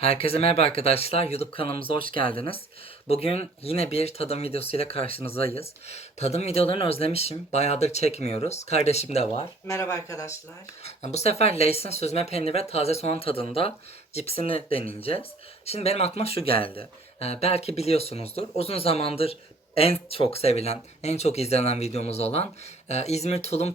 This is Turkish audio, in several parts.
Herkese merhaba arkadaşlar. YouTube kanalımıza hoş geldiniz. Bugün yine bir tadım videosuyla karşınızdayız. Tadım videolarını özlemişim. Bayağıdır çekmiyoruz. Kardeşim de var. Merhaba arkadaşlar. Bu sefer Lay's'in süzme peynir ve taze soğan tadında cipsini deneyeceğiz. Şimdi benim aklıma şu geldi. Ee, belki biliyorsunuzdur. Uzun zamandır en çok sevilen, en çok izlenen videomuz olan e, İzmir tulum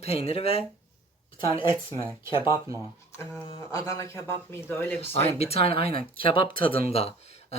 peyniri ve bir tane et mi, kebap mı? Ee, Adana kebap mıydı öyle bir şey. Aynen bir tane aynen kebap tadında e,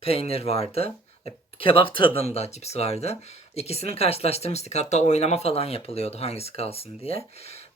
peynir vardı. E, kebap tadında cips vardı. İkisini karşılaştırmıştık. Hatta oylama falan yapılıyordu hangisi kalsın diye.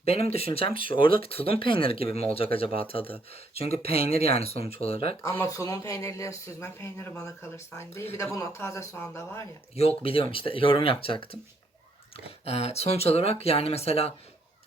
Benim düşüncem şu. Oradaki tulum peyniri gibi mi olacak acaba tadı? Çünkü peynir yani sonuç olarak. Ama tulum peynirli süzme peyniri bana kalırsa aynı değil. Bir de bunun taze soğan da var ya. Yok biliyorum işte yorum yapacaktım. E, sonuç olarak yani mesela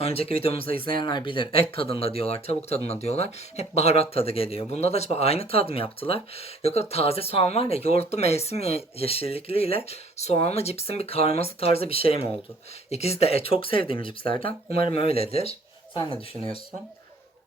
önceki videomuzda izleyenler bilir. Et tadında diyorlar, tavuk tadında diyorlar. Hep baharat tadı geliyor. Bunda da acaba aynı tad mı yaptılar? Yoksa taze soğan var ya yoğurtlu mevsim ye- yeşillikliyle soğanlı cipsin bir karması tarzı bir şey mi oldu? İkisi de e, çok sevdiğim cipslerden. Umarım öyledir. Sen ne düşünüyorsun?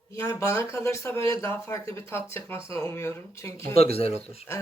Yani bana kalırsa böyle daha farklı bir tat çıkmasını umuyorum. Çünkü O da güzel olur. e,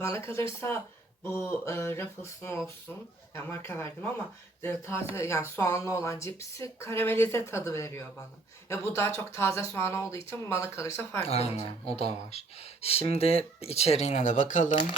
bana kalırsa bu e, Ruffles'ın olsun. Ya marka verdim ama e, taze yani soğanlı olan cipsi karamelize tadı veriyor bana. Ya bu daha çok taze soğan olduğu için bana kalırsa farklı olacak. Aynen o da var. Şimdi içeriğine de bakalım.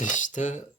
Düştü.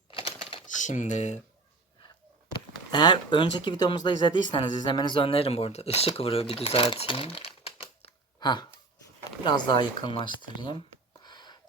Şimdi eğer önceki videomuzda izlediyseniz izlemenizi öneririm bu arada. Işık vuruyor bir düzelteyim. Ha. Biraz daha yakınlaştırayım.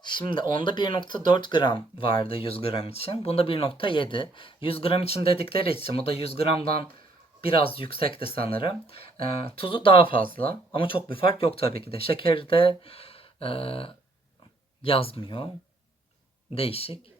Şimdi onda 1.4 gram vardı 100 gram için. Bunda 1.7. 100 gram için dedikleri için bu da 100 gramdan biraz yüksekti sanırım. Ee, tuzu daha fazla ama çok bir fark yok tabii ki de. Şekeri de e, yazmıyor. Değişik.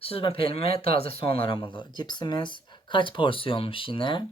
Süzme peynir taze soğan aromalı cipsimiz. Kaç porsiyonmuş yine?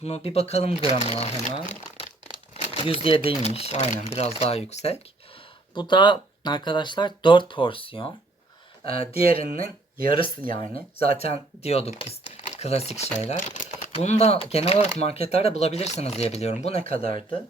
Bunu bir bakalım gramına hemen. 107'ymiş. Aynen biraz daha yüksek. Bu da arkadaşlar 4 porsiyon. Ee, diğerinin yarısı yani. Zaten diyorduk biz klasik şeyler. Bunu da genel olarak marketlerde bulabilirsiniz diye biliyorum. Bu ne kadardı?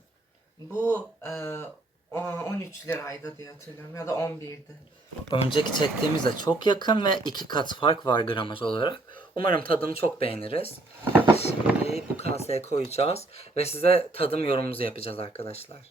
Bu e, o- 13 liraydı diye hatırlıyorum ya da 11'di. Önceki çektiğimizde çok yakın ve iki kat fark var gramaj olarak. Umarım tadını çok beğeniriz. Şimdi bu kaseye koyacağız ve size tadım yorumumuzu yapacağız arkadaşlar.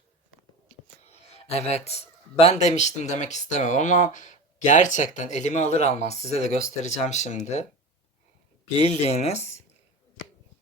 Evet, ben demiştim demek istemem ama gerçekten elime alır almaz size de göstereceğim şimdi. Bildiğiniz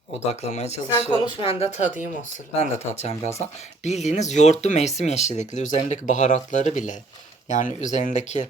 odaklamaya çalışıyorum. Sen konuş ben de tadayım o sırada. Ben de tatacağım birazdan. Bildiğiniz yoğurtlu mevsim yeşillikli. Üzerindeki baharatları bile. Yani üzerindeki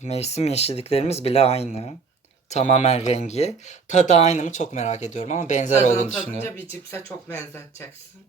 mevsim yeşilliklerimiz bile aynı. Tamamen rengi. Tadı aynı mı çok merak ediyorum ama benzer Tadını olduğunu tadınca düşünüyorum. bir cipse çok benzeteceksin.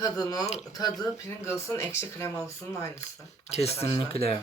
Tadının, tadı Pringles'ın ekşi kremalısının aynısı. Kesinlikle.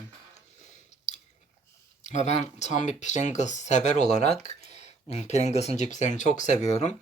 Ve ben tam bir Pringles sever olarak ım, Pringles'ın cipslerini çok seviyorum.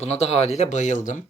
Buna da haliyle bayıldım.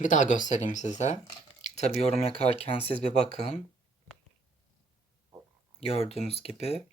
Bir daha göstereyim size. Tabi yorum yakarken siz bir bakın. Gördüğünüz gibi.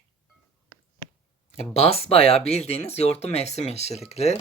Basbayağı bildiğiniz yoğurtlu mevsim yeşillikli.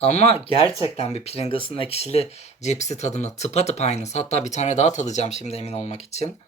Ama gerçekten bir Pringles'ın ekşili cipsi tadına tıpatıp aynısı. Hatta bir tane daha tadacağım şimdi emin olmak için.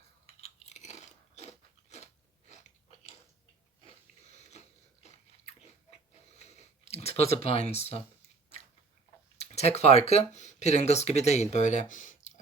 Tıpatıp aynısı. Tek farkı Pringles gibi değil böyle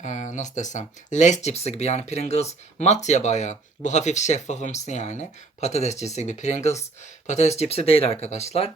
e, nasıl desem Lay's cipsi gibi yani Pringles mat ya bayağı. Bu hafif şeffafımsı yani. Patates cipsi gibi. Pringles patates cipsi değil arkadaşlar.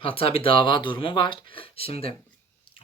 Hatta bir dava durumu var. Şimdi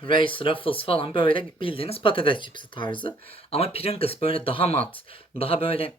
Race, Ruffles falan böyle bildiğiniz patates cipsi tarzı. Ama Pringles böyle daha mat, daha böyle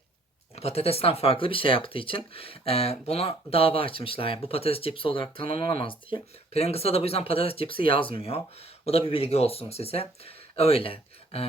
patatesten farklı bir şey yaptığı için e, buna dava açmışlar. Yani bu patates cipsi olarak tanımlanamaz diye. Pringles'a da bu yüzden patates cipsi yazmıyor. Bu da bir bilgi olsun size. Öyle. E,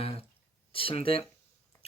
şimdi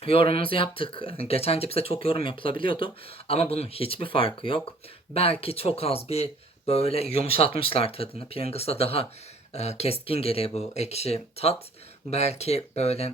yorumumuzu yaptık. Geçen cipse çok yorum yapılabiliyordu. Ama bunun hiçbir farkı yok. Belki çok az bir böyle yumuşatmışlar tadını. Pringles'a daha e, keskin geliyor bu ekşi tat. Belki böyle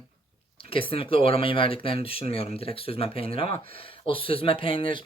Kesinlikle o aromayı verdiklerini düşünmüyorum direkt süzme peynir ama o süzme peynir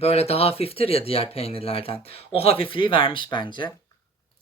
böyle daha hafiftir ya diğer peynirlerden. O hafifliği vermiş bence.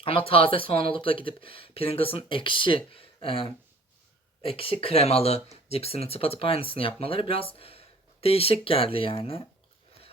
Ama taze soğan olup da gidip Pringles'ın ekşi e, ekşi kremalı cipsinin tıpatıp aynısını yapmaları biraz değişik geldi yani.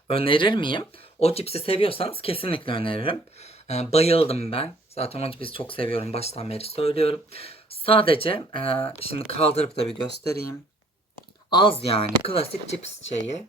Önerir miyim? O cipsi seviyorsanız kesinlikle öneririm. Ee, bayıldım ben. Zaten o cipsi çok seviyorum. Baştan beri söylüyorum. Sadece e, şimdi kaldırıp da bir göstereyim. Az yani. Klasik cips şeyi.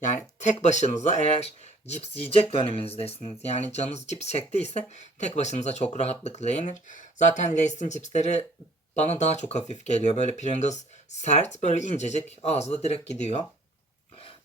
Yani tek başınıza eğer cips yiyecek döneminizdesiniz. Yani canınız cips çektiyse tek başınıza çok rahatlıkla yenir. Zaten Lay's'in cipsleri bana daha çok hafif geliyor. Böyle Pringles sert, böyle incecik ağızda direkt gidiyor.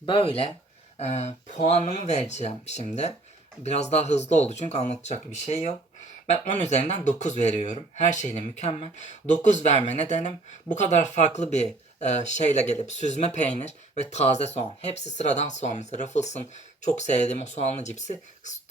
Böyle e, puanımı vereceğim şimdi. Biraz daha hızlı oldu çünkü anlatacak bir şey yok. Ben 10 üzerinden 9 veriyorum. Her şeyle mükemmel. 9 verme nedenim bu kadar farklı bir e, şeyle gelip süzme peynir ve taze soğan. Hepsi sıradan soğan. Mesela Ruffles'ın çok sevdiğim o soğanlı cipsi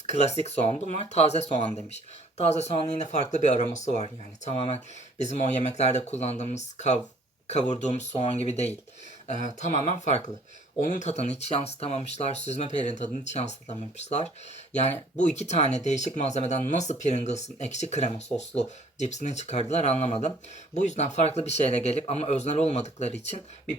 klasik soğan. Bunlar taze soğan demiş. Taze soğanın yine farklı bir aroması var yani. Tamamen bizim o yemeklerde kullandığımız kav kavurduğumuz soğan gibi değil. Ee, tamamen farklı. Onun tadını hiç yansıtamamışlar. Süzme peynirin tadını hiç yansıtamamışlar. Yani bu iki tane değişik malzemeden nasıl Pringles'ın ekşi krema soslu cipsini çıkardılar anlamadım. Bu yüzden farklı bir şeyle gelip ama öznel olmadıkları için bir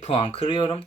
puan kırıyorum.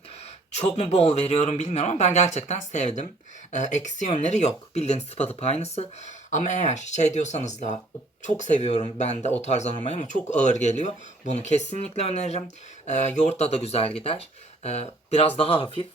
Çok mu bol veriyorum bilmiyorum ama ben gerçekten sevdim. Ee, eksi yönleri yok. Bildiğiniz tıpatıp aynısı. Ama eğer şey diyorsanız da çok seviyorum ben de o tarz aromayı ama çok ağır geliyor. Bunu kesinlikle öneririm. Ee, yoğurtla da güzel gider. Ee, biraz daha hafif.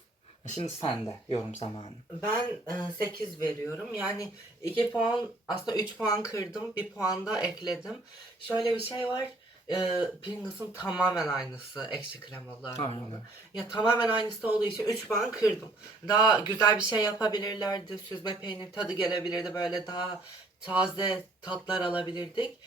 Şimdi sen de yorum zamanı. Ben e, 8 veriyorum. Yani 2 puan aslında 3 puan kırdım. 1 puan da ekledim. Şöyle bir şey var. E, Pringles'ın tamamen aynısı ekşi kremalı aromalı. Ya tamamen aynısı olduğu için 3 puan kırdım. Daha güzel bir şey yapabilirlerdi. Süzme peynir tadı gelebilirdi. Böyle daha taze tatlar alabilirdik.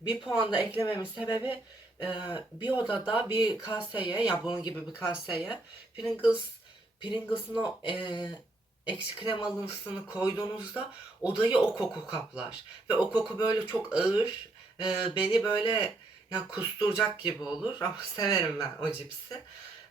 Bir puan da eklememin sebebi bir odada bir kaseye ya bunun gibi bir kaseye Pringles Pringles'ın o e, ekşi kremalısını koyduğunuzda odayı o koku kaplar. Ve o koku böyle çok ağır. e, beni böyle ya kusturacak gibi olur. Ama severim ben o cipsi.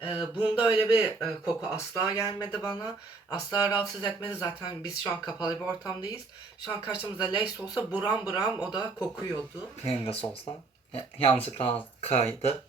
E, bunda öyle bir e, koku asla gelmedi bana. Asla rahatsız etmedi. Zaten biz şu an kapalı bir ortamdayız. Şu an karşımızda Lay's olsa buram buram o da kokuyordu. Pringles olsa. Ya- Yanlışlıkla kaydı.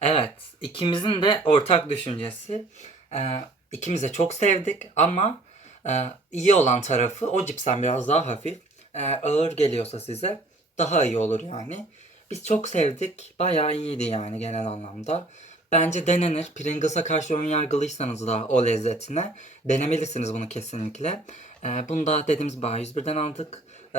Evet. ikimizin de ortak düşüncesi. Ee, ikimiz de çok sevdik ama e, iyi olan tarafı o cipsen biraz daha hafif. Eğer ağır geliyorsa size daha iyi olur yani. Biz çok sevdik. Bayağı iyiydi yani genel anlamda. Bence denenir. Pringles'a karşı ön yargılıysanız da o lezzetine denemelisiniz bunu kesinlikle. Ee, bunu da dediğimiz gibi A101'den aldık. Ee,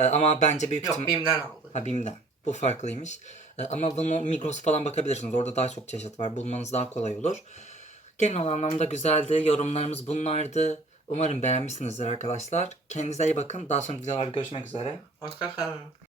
ama bence büyük Yok ihtim- Bim'den aldım. Ha BİM'den. Bu farklıymış. Ee, Ama bunu Migros falan bakabilirsiniz. Orada daha çok çeşit var. Bulmanız daha kolay olur. Genel anlamda güzeldi. Yorumlarımız bunlardı. Umarım beğenmişsinizdir arkadaşlar. Kendinize iyi bakın. Daha sonra videolarda görüşmek üzere. Hoşça kalın.